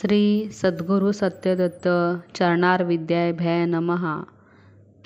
श्री सद्गुरु सत्यदत्त चरणार विद्याभ्याय नमहा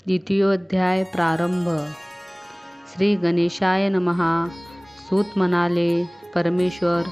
द्वितीयोध्याय प्रारंभ. श्री गणेशाय नमहा सूत म्हणाले परमेश्वर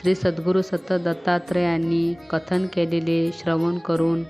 श्री सद्गुरु सत्य दत्तात्रयांनी कथन केलेले श्रवण करून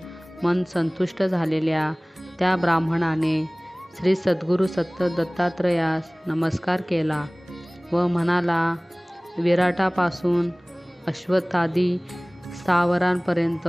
मन संतुष्ट झालेल्या त्या ब्राह्मणाने श्री सद्गुरु सत्य दत्तात्रयास नमस्कार केला व म्हणाला विराटापासून अश्वत्थादी स्थावरांपर्यंत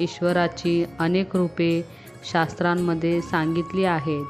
ईश्वराची अनेक रूपे शास्त्रांमध्ये सांगितली आहेत.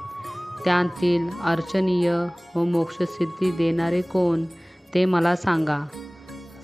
त्यांतील अर्चनीय व मोक्षसिद्धी देणारे कोण ते मला सांगा.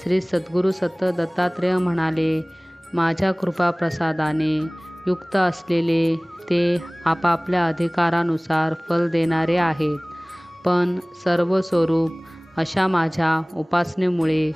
श्री सद्गुरू सत दत्तात्रेय म्हणाले माझ्या कृपाप्रसादाने युक्त असलेले ते आपापल्या अधिकारानुसार फल देणारे आहेत. पण सर्व स्वरूप अशा माझ्या उपासनेमुळे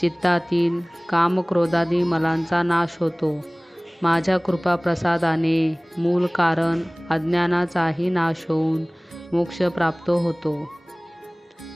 चित्तातील कामक्रोधादी मलांचा नाश होतो. माझ्या कृपाप्रसादाने मूल कारण अज्ञानाचाही नाश होऊन मोक्ष प्राप्त होतो.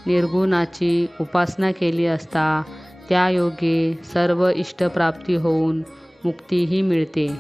निर्गुणाची उपासना केली असता त्या योगे सर्व इष्टप्राप्ती होऊन मुक्तीही मिळते.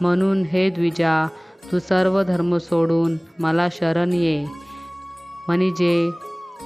म्हणून हे द्विजा तू सर्व धर्म सोडून मला शरण ये. म्हणजे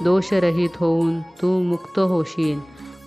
दोषरहित होऊन तू मुक्त होशील.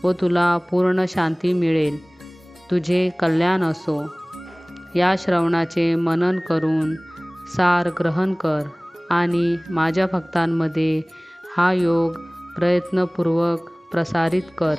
व तुला पूर्ण शांती मिळेल. तुझे कल्याण असो. या श्रवणाचे मनन करून सार ग्रहण कर आणि माझ्या भक्तांमध्ये हा योग प्रयत्नपूर्वक प्रसारित कर.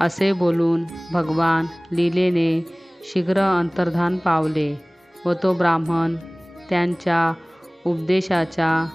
असे बोलून भगवान लीलेने शीघ्र अंतर्धान पावले व तो ब्राह्मण त्यांच्या उपदेशाच्या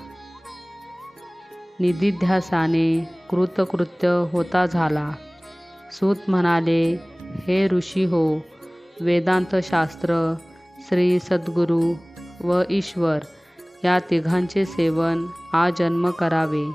निधिध्यासाने कृतकृत्य होता झाला. सूत म्हणाले हे ऋषी हो वेदांतशास्त्र श्री सद्गुरू व ईश्वर या तिघांचे सेवन आजन्म करावे.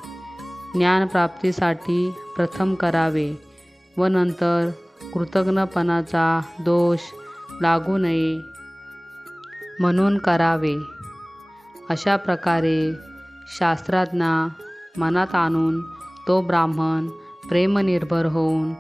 ज्ञानप्राप्तीसाठी प्रथम करावे व नंतर कृतज्ञपणाचा दोष लागू नये म्हणून करावे. अशा प्रकारे शास्त्रज्ञा मनात आणून तो ब्राह्मण प्रेमनिर्भर होऊन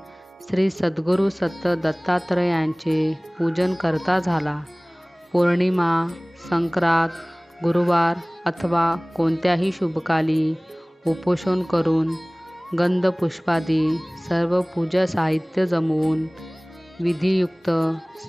श्री सद्गुरु सत्त दत्तात्रयांचे पूजन करता झाला. पौर्णिमा संक्रांत गुरुवार अथवा कोणत्याही शुभकाली उपोषण करून गंधपुष्पादी सर्व पूजा साहित्य जमवून विधियुक्त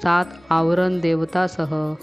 सात आवरण देवतासह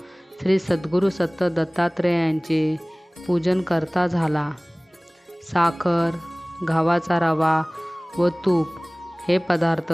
श्री सद्गुरु सत्त दत्तात्रेयांचे पूजन करता झाला. साखर गव्हाचा रवा व तूप हे पदार्थ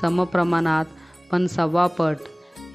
समप्रमाणात पण सव्वापट.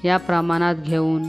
या प्रमाणात घेऊन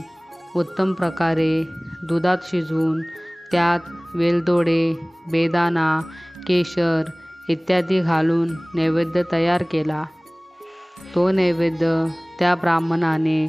उत्तम प्रकारे दुधात शिजवून त्यात वेलदोडे बेदाणा केशर इत्यादी घालून नैवेद्य तयार केला. तो नैवेद्य त्या ब्राह्मणाने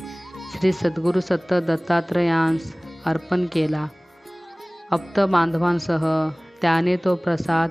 श्री सद्गुरु सत्त दत्तात्रयांस अर्पण केला. अप्त बांधवांसह त्याने तो प्रसाद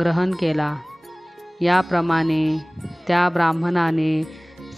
ग्रहण केला. याप्रमाणे त्या ब्राह्मणाने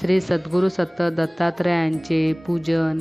श्री सद्गुरु सत्त दत्तात्रयांचे पूजन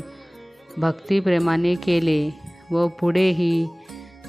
भक्तिप्रेमाने केले व पुढेही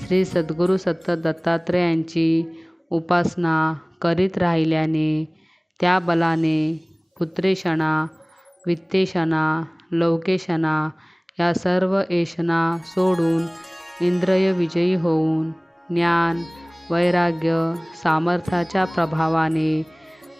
श्री सद्गुरु सत्त दत्तात्रयांची उपासना करीत राहिल्याने त्या बलाने पुत्रेशणा वित्तेषणा लौकेशणा या सर्व एशना सोडून इंद्रिय विजयी होऊन ज्ञान वैराग्य सामर्थ्याच्या प्रभावाने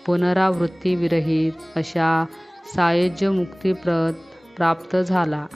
पुनरावृत्तीविरहित अशा सायुज्य मुक्तीप्रत प्राप्त झाला.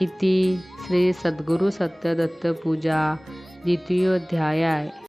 इति श्री सद्गुरु सत्यदत्त पूजा द्वितीयोध्याय